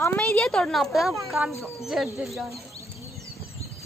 அமைதியாக தொடணும் அப்போ தான் காமிக்கும் ஜெர் ஜெர் காமிக்கும்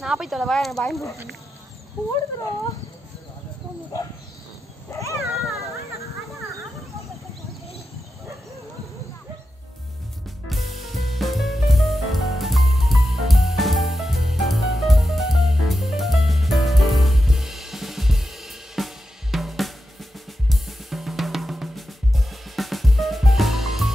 நான் போய் தொலைவா எனக்கு பயம் போச்சு ஓடுதுடா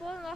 போதுங்க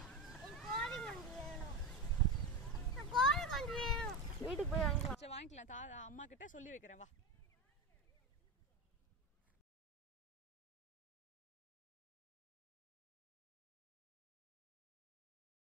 வீட்டுக்கு போய் வாங்கிக்கலாம். வாங்கிக்கலாம். தா அம்மா கிட்ட சொல்லி வைக்கிறேன் வா.